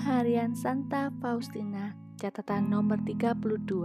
Harian Santa Faustina, catatan nomor 32.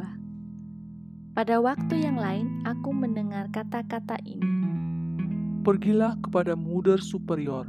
Pada waktu yang lain, aku mendengar kata-kata ini. Pergilah kepada muder superior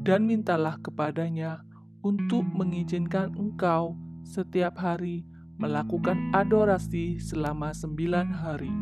dan mintalah kepadanya untuk mengizinkan engkau setiap hari melakukan adorasi selama sembilan hari.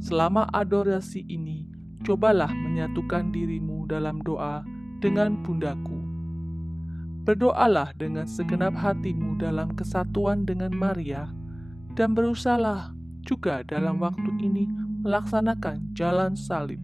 Selama adorasi ini, cobalah menyatukan dirimu dalam doa dengan bundaku. Berdoalah dengan segenap hatimu dalam kesatuan dengan Maria, dan berusahalah juga dalam waktu ini melaksanakan jalan salib.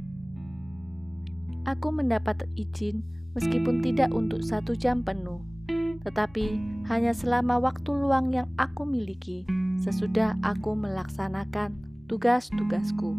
Aku mendapat izin meskipun tidak untuk satu jam penuh, tetapi hanya selama waktu luang yang aku miliki sesudah aku melaksanakan tugas-tugasku.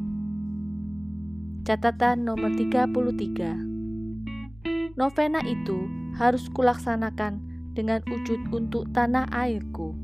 Catatan nomor 33 Novena itu harus kulaksanakan dengan wujud untuk tanah airku.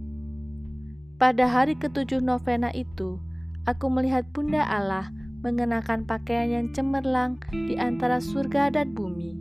Pada hari ketujuh novena itu, aku melihat Bunda Allah mengenakan pakaian yang cemerlang di antara surga dan bumi.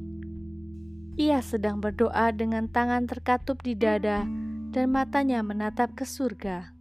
Ia sedang berdoa dengan tangan terkatup di dada dan matanya menatap ke surga.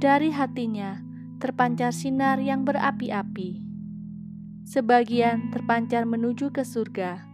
Dari hatinya terpancar sinar yang berapi-api. Sebagian terpancar menuju ke surga,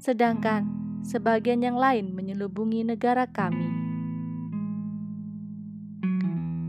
sedangkan sebagian yang lain menyelubungi negara kami.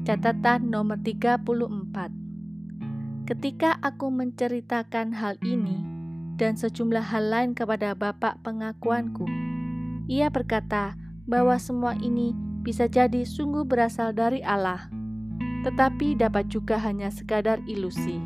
Catatan nomor 34 Ketika aku menceritakan hal ini dan sejumlah hal lain kepada bapak pengakuanku, ia berkata bahwa semua ini bisa jadi sungguh berasal dari Allah, tetapi dapat juga hanya sekadar ilusi.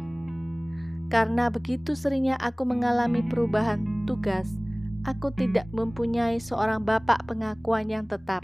Karena begitu seringnya aku mengalami perubahan tugas, aku tidak mempunyai seorang bapak pengakuan yang tetap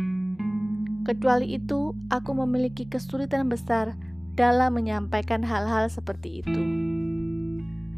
Kecuali itu, aku memiliki kesulitan besar dalam menyampaikan hal-hal seperti itu.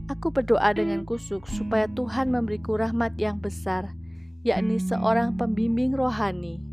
Aku berdoa dengan kusuk supaya Tuhan memberiku rahmat yang besar, yakni seorang pembimbing rohani.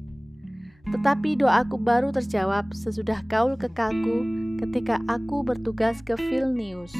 Tetapi doaku baru terjawab sesudah kaul kekalku ketika aku bertugas ke Vilnius.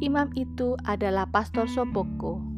Imam itu adalah Pastor Soboko.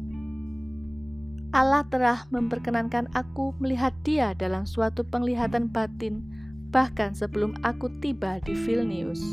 Allah telah memperkenankan aku melihat dia dalam suatu penglihatan batin bahkan sebelum aku tiba di Vilnius.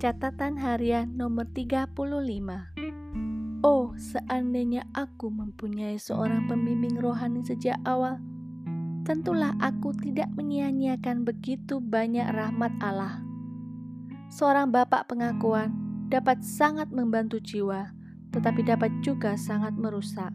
Catatan harian nomor 35 Oh, seandainya aku mempunyai seorang pembimbing rohani sejak awal, tentulah aku tidak menyia-nyiakan begitu banyak rahmat Allah. Seorang bapak pengakuan dapat sangat membantu jiwa, tetapi dapat juga sangat merusak.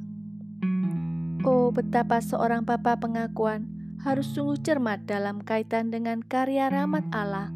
Oh, betapa seorang papa pengakuan harus sungguh cermat dalam kaitan dengan karya rahmat Allah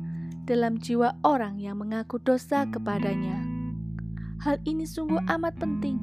dalam jiwa orang yang mengaku dosa kepadanya. Hal ini sungguh amat penting.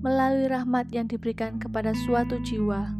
Melalui rahmat yang diberikan kepada suatu jiwa,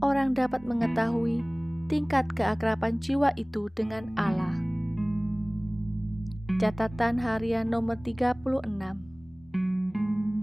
orang dapat mengetahui tingkat keakraban jiwa itu dengan Allah. Catatan harian nomor 36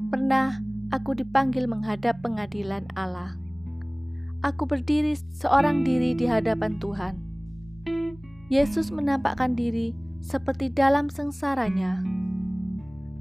Pernah aku dipanggil menghadap pengadilan Allah. Aku berdiri seorang diri di hadapan Tuhan. Yesus menampakkan diri seperti dalam sengsaranya.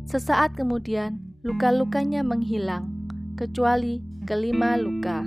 Sesaat kemudian, luka-lukanya menghilang, kecuali kelima luka,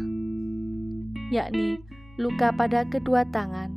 yakni luka pada kedua tangan,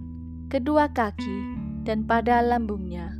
kedua kaki, dan pada lambungnya.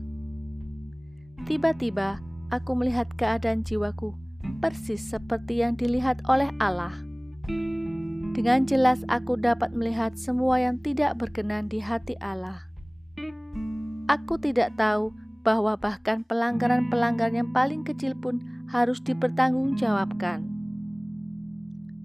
Tiba-tiba, aku melihat keadaan jiwaku persis seperti yang dilihat oleh Allah. Dengan jelas aku dapat melihat semua yang tidak berkenan di hati Allah. Aku tidak tahu bahwa bahkan pelanggaran-pelanggaran yang paling kecil pun harus dipertanggungjawabkan.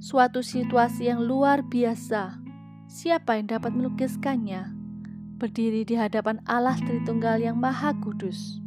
Suatu situasi yang luar biasa, siapa yang dapat melukiskannya? Berdiri di hadapan Allah Tritunggal yang Maha Kudus.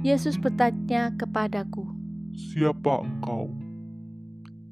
Yesus bertanya kepadaku, siapa engkau?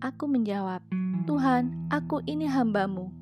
Aku menjawab, Tuhan, aku ini hambamu.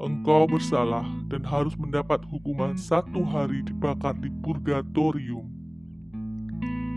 Engkau bersalah dan harus mendapat hukuman satu hari dibakar di purgatorium.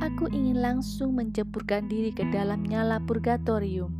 Aku ingin langsung menceburkan diri ke dalam nyala purgatorium.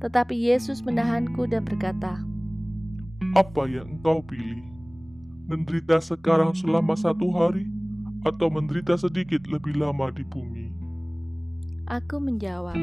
Tetapi Yesus menahanku dan berkata, Apa yang engkau pilih? Menderita sekarang selama satu hari atau menderita sedikit lebih lama di bumi? Aku menjawab,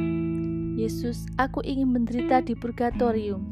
Yesus, aku ingin menderita di purgatorium,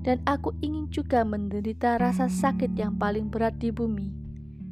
dan aku ingin juga menderita rasa sakit yang paling berat di bumi,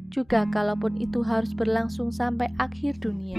juga kalaupun itu harus berlangsung sampai akhir dunia.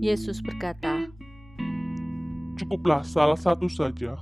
Yesus berkata, Cukuplah salah satu saja.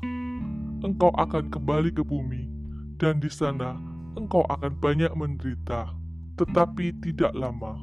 Engkau akan kembali ke bumi, dan di sana engkau akan banyak menderita, tetapi tidak lama.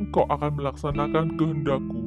Engkau akan melaksanakan kehendakku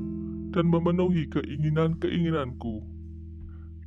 dan memenuhi keinginan-keinginanku.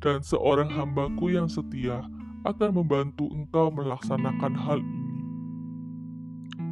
Dan seorang hambaku yang setia akan membantu engkau melaksanakan hal ini.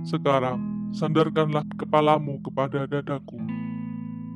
Sekarang, sandarkanlah kepalamu kepada dadaku,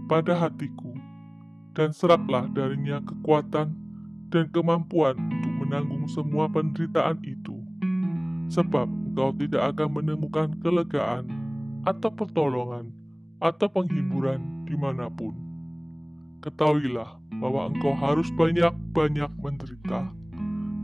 pada hatiku, dan seraplah darinya kekuatan dan kemampuan untuk menanggung semua penderitaan itu. Sebab engkau tidak akan menemukan kelegaan atau pertolongan atau penghiburan di mana pun ketahuilah bahwa engkau harus banyak-banyak menderita.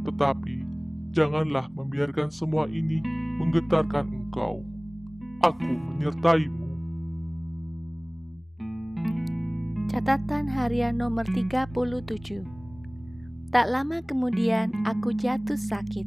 Tetapi janganlah membiarkan semua ini menggetarkan engkau. Aku menyertaimu. Catatan harian nomor 37 Tak lama kemudian aku jatuh sakit.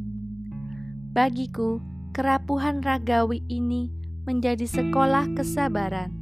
Bagiku, kerapuhan ragawi ini menjadi sekolah kesabaran.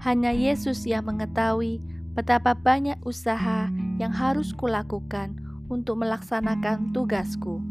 Hanya Yesus yang mengetahui betapa banyak usaha yang harus kulakukan untuk melaksanakan tugasku.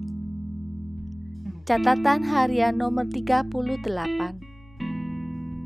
Catatan harian nomor 38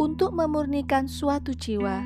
Untuk memurnikan suatu jiwa,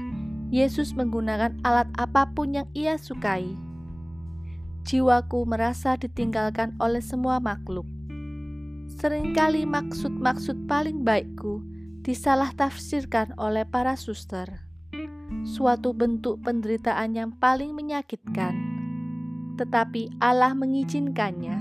Yesus menggunakan alat apa pun yang ia sukai. Jiwaku merasa ditinggalkan oleh semua makhluk. Seringkali maksud-maksud paling baikku disalah tafsirkan oleh para suster suatu bentuk penderitaan yang paling menyakitkan, tetapi Allah mengizinkannya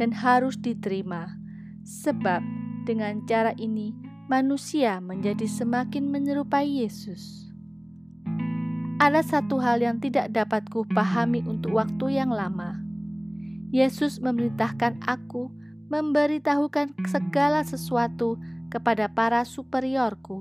dan harus diterima, sebab dengan cara ini manusia menjadi semakin menyerupai Yesus. Ada satu hal yang tidak dapat kupahami untuk waktu yang lama. Yesus memerintahkan aku memberitahukan segala sesuatu kepada para superiorku.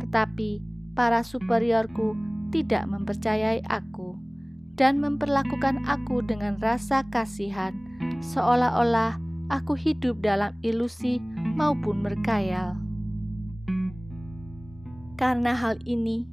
Tetapi para superiorku tidak mempercayai aku dan memperlakukan aku dengan rasa kasihan, seolah-olah aku hidup dalam ilusi maupun berkayal. Karena hal ini,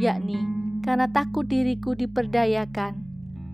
yakni karena takut diriku diperdayakan,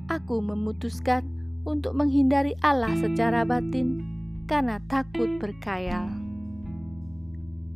aku memutuskan untuk menghindari Allah secara batin karena takut berkayal.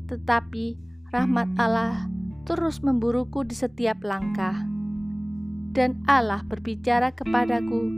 Tetapi rahmat Allah terus memburuku di setiap langkah. Dan Allah berbicara kepadaku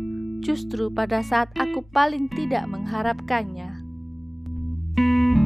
justru pada saat aku paling tidak mengharapkannya. thank you